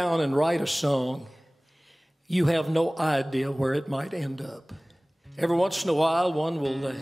down and write a song, you have no idea where it might end up. Every once in a while, one will uh,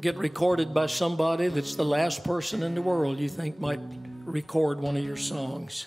get recorded by somebody that's the last person in the world you think might record one of your songs.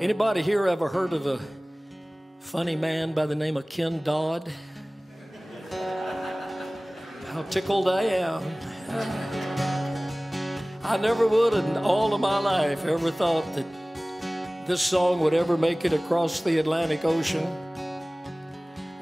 Anybody here ever heard of a funny man by the name of Ken Dodd? How tickled I am. I never would in all of my life ever thought that this song would ever make it across the Atlantic Ocean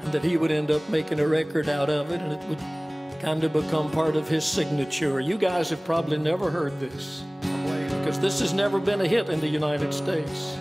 and that he would end up making a record out of it and it would kind of become part of his signature. You guys have probably never heard this because this has never been a hit in the United States.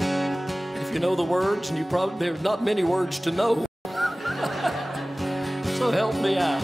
If you know the words, and you probably, there's not many words to know. so help me out.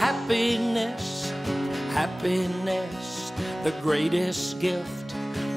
Happiness, happiness, the greatest gift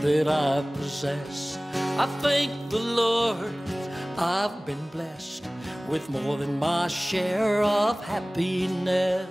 that I possess. I thank the Lord I've been blessed with more than my share of happiness.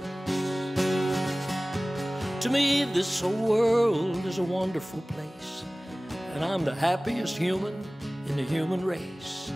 To me, this whole world is a wonderful place, and I'm the happiest human in the human race.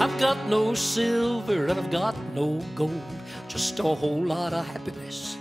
I've got no silver and I've got no gold, just a whole lot of happiness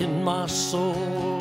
in my soul.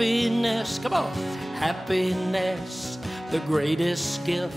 Happiness, come on, happiness, the greatest gift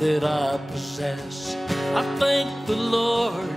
that I possess. I thank the Lord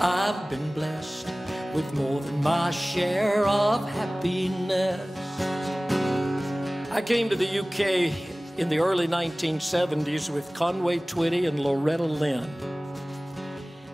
I've been blessed with more than my share of happiness. I came to the UK in the early 1970s with Conway Twitty and Loretta Lynn.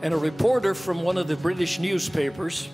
And a reporter from one of the British newspapers,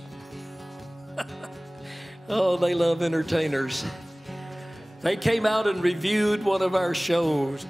oh, they love entertainers. They came out and reviewed one of our shows.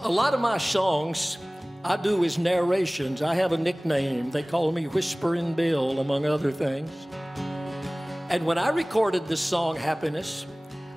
A lot of my songs I do is narrations. I have a nickname. They call me Whispering Bill, among other things. And when I recorded this song, Happiness,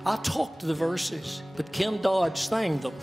I talked the verses, but Ken Dodd sang them.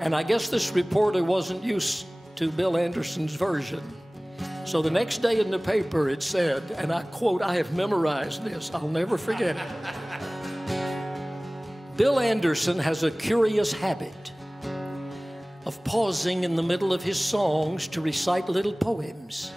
And I guess this reporter wasn't used to Bill Anderson's version. So the next day in the paper it said, and I quote, I have memorized this, I'll never forget it. Bill Anderson has a curious habit of pausing in the middle of his songs to recite little poems,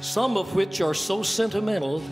some of which are so sentimental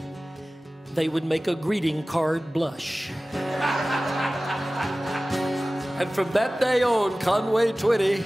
they would make a greeting card blush. and from that day on, Conway Twitty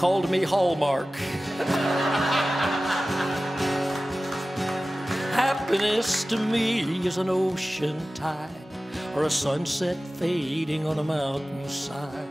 called me Hallmark. Happiness to me is an ocean tide or a sunset fading on a mountainside,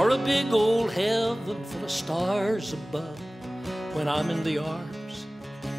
or a big old heaven full of stars above when I'm in the arms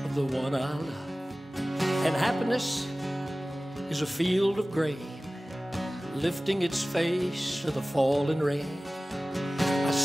of the one I love. And happiness is a field of grain lifting its face to the falling rain.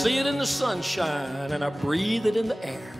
See it in the sunshine and I breathe it in the air.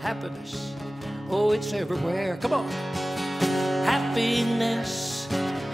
Happiness, oh, it's everywhere. Come on. Happiness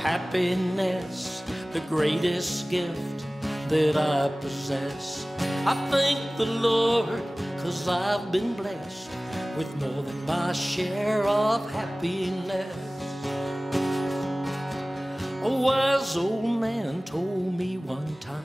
happiness, the greatest gift that I possess. I thank the Lord, cause I've been blessed with more than my share of happiness. A wise old man told me one time,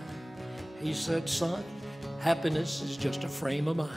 he said, Son, happiness is just a frame of mind.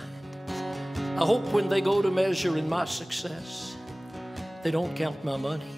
I hope when they go to measure in my success, they don't count my money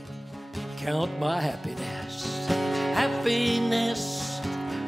count my happiness. Happiness,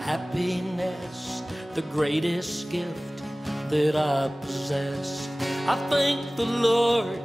happiness, the greatest gift that I possess. I thank the Lord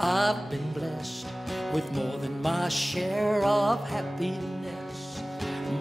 I've been blessed with more than my share of happiness.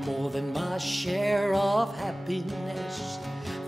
More than my share of happiness.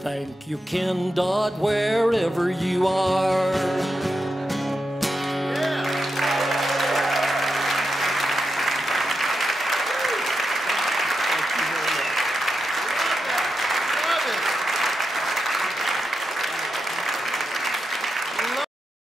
Thank you, Ken Dodd, wherever you are.